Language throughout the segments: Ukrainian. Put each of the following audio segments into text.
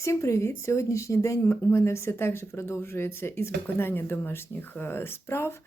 Всім привіт! Сьогоднішній день у мене все так же продовжується із виконання домашніх е, справ.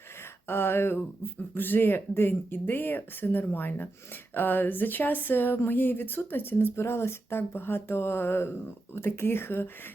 Е, Вже день іде, все нормально. Е, За час моєї відсутності назбиралося так багато таких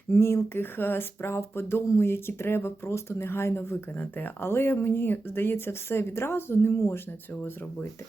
мілких справ по дому, які треба просто негайно виконати. Але мені здається, все відразу не можна цього зробити.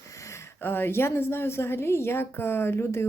Я не знаю взагалі, як люди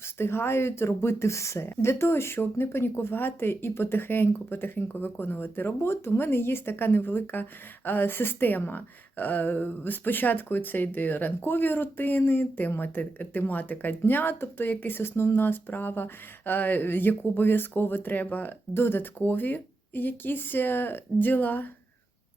встигають робити все. Для того, щоб не панікувати і потихеньку-потихеньку виконувати роботу, у мене є така невелика е, система. Е, Спочатку це йде ранкові рутини, темати- тематика дня, тобто якась основна справа, е, яку обов'язково треба, додаткові якісь е, діла.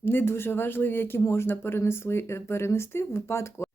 Не дуже важливі, які можна перенесли, перенести в випадку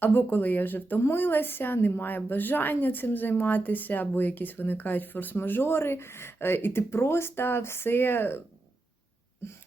або коли я вже втомилася, немає бажання цим займатися, або якісь виникають форс-мажори, е, і ти просто все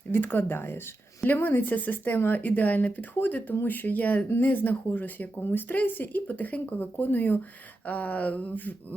відкладаєш. Для мене ця система ідеально підходить, тому що я не знаходжусь в якомусь стресі і потихеньку виконую а,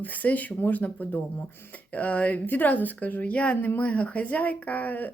все, що можна по дому. Е, Відразу скажу, я не мега хазяйка, е,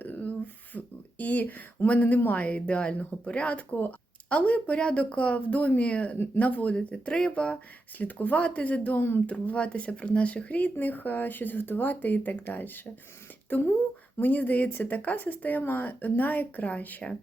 і у мене немає ідеального порядку. Але порядок а, в домі наводити треба, слідкувати за домом, турбуватися про наших рідних, щось готувати і так далі. Тому мені здається, така система найкраща.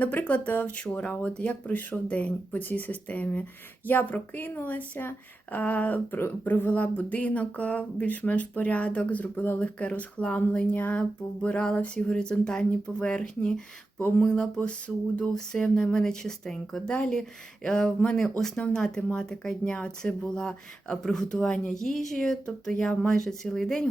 Наприклад, вчора, от як пройшов день по цій системі, я прокинулася, а, привела будинок більш-менш в порядок, зробила легке розхламлення, повбирала всі горизонтальні поверхні, помила посуду, все в мене чистенько. Далі е, в мене основна тематика дня це була е, приготування їжі. Тобто я майже цілий день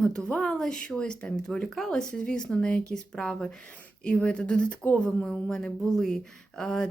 готувала щось, там відволікалася, звісно, на якісь справи. І ви додатковими у мене були,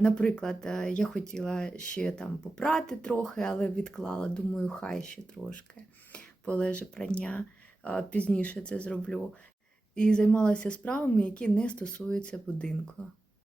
наприклад, е, я хотіла ще там попрати трохи, але відклала, думаю, хай ще трошки полеже прання, пізніше це зроблю. І займалася справами, які не стосуються будинку.